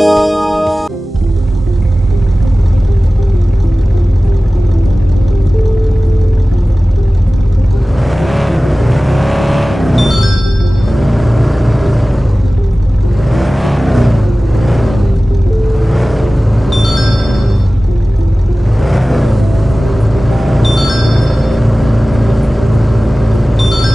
아!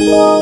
Música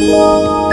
了。